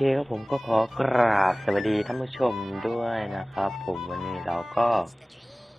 เคครับผมก็ขอกราบสวัสดีท่านผู้ชมด้วยนะครับ ผมวันนี้เราก็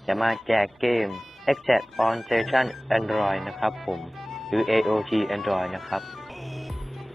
จะมาแจกเกม e x a c t on Station Android นะครับผมหรือ AOT Android นะครับ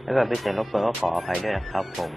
ถ้าเกิดเป็นเสียงรบกวนก็ขออภัยด้วยนะครับผม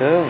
ซึ่ง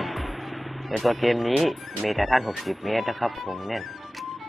ในตัวเกมนี้มีแต่ท่าน 60 เมตรนะครับ ผมเนี่ย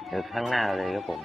อยู่ข้างหน้าเลยครับผม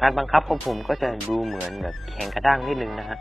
การบังคับของผมก็จะดูเหมือนแบบแข็งกระด้างนิดนึงนะฮะ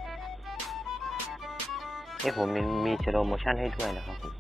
นี่ผมมีมีสโลโมชั่นให้ด้วยนะครับผม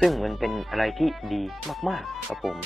ซึ่งมันเป็นอะไรที่ดีมาก ๆ ครับผม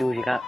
ดูสิครับ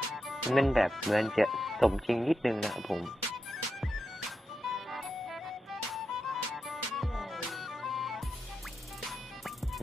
มันแบบเหมือนจะสมจริงนิดนึงนะครับผม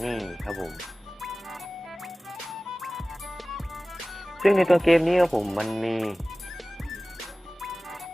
นี่ครับผม ซึ่งในตัวเกมนี้ครับผมมันมี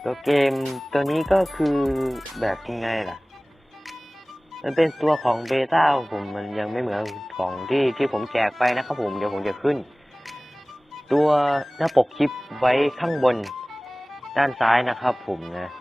ตัวเกมตัวนี้ก็คือแบบยังไงล่ะ มันเป็นตัวของเบต้าผมมันยังไม่เหมือนของที่ที่ผมแจกไปนะครับผมเดี๋ยวผมจะขึ้น ตัวหน้าปกคลิปไว้ข้างบนด้านซ้ายนะครับ ผมนะ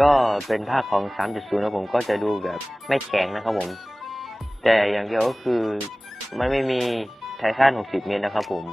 ก็เป็นภาคของ 3.0นะผมก็จะดูแบบไม่แข็งนะครับผม แต่อย่างเดียวก็คือมันไม่มีไททัน60 เมตรนะครับผม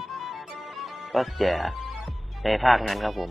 ก็เสีย ในภาคนั้นครับผม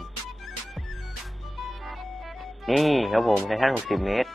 นี่ครับผมไททัน60เมตร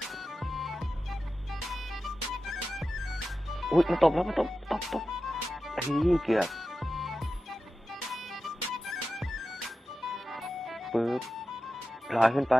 อุ้ยมันตบแล้วมันตบตบตบเฮ้ยเกือบปึ๊บลอยขึ้นไป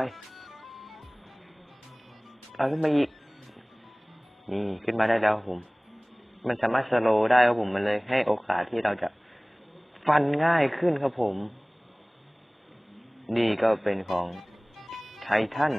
ลอยขึ้นมาอีก นี่ขึ้นมาได้แล้วครับผม มันสามารถสโลว์ได้ครับผมมันเลยให้โอกาสที่เราจะฟันง่ายขึ้นครับผม นี่ก็เป็นของไททัน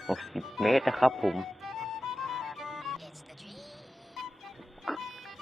60 เมตรนะครับผม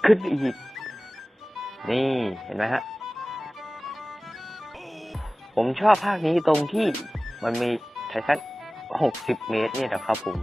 ขึ้นอีก นี่เห็นไหมฮะ ผมชอบภาคนี้ตรงที่มันมีไททัน60 เมตรเนี่ยนะครับผม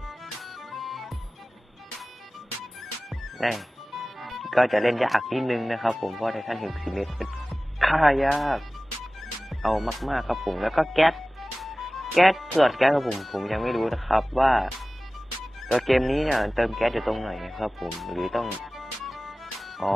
นี่ก็จะเล่นยากนิดนึงนะครับผมเพราะไททัน60 เมตรเป็นค่ายาก เอามาก ๆ ครับผม แล้วก็แก๊ส แก๊สส่วนแก๊สครับผม ผมยังไม่รู้นะครับว่าตัวเกมนี้เนี่ยเติมแก๊สอยู่ตรงไหนครับ ผม หรือต้อง อ๋อ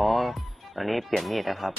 อันนี้เปลี่ยนมีดนะครับ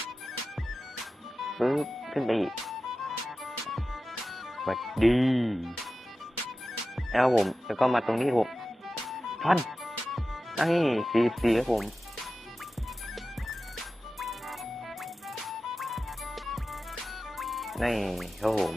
ปึ๊บขึ้นไปอีกสวัสดีแล้วผม แล้วก็มาตรงนี้ผมฟันนี่สี่สี่ครับผม นี่ครับผม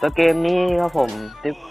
ตัวเกมนี้ครับผม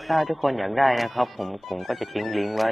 ถ้าทุกคนอยากได้นะครับ ผมผมก็จะทิ้งลิงก์ไว้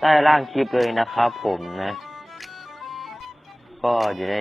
ใต้ล่างคลิปเลยนะครับ ผมนะ ก็อยู่ใน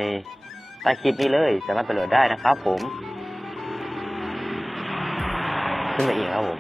ใต้คลิปนี้เลย สามารถไปโหลดได้นะครับผม ขึ้นมาอีกครับผม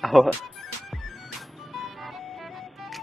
เอา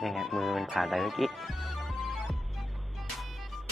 ยังไงมือมันผ่านไปเมื่อกี้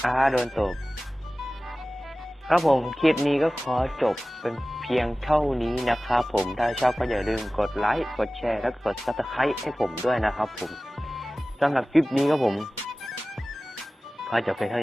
อ่าโดนตบครับผมคลิปนี้ก็ขอจบเป็นเพียงเท่านี้นะครับผมถ้าชอบก็อย่าลืมกดไลค์กดแชร์และกดซับสไครต์ให้ผมด้วยนะครับผมสำหรับคลิปนี้ครับผมขอจบเพียงเท่านี้